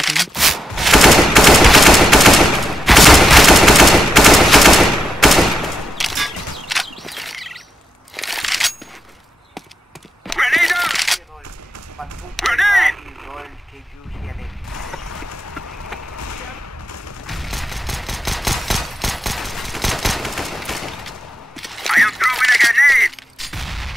Seven.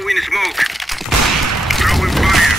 Throwing smoke. Throwing fire.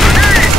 Grenade!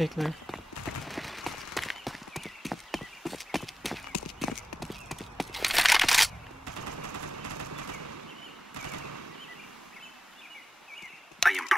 एक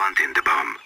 planting the bomb.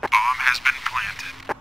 Bomb has been planted.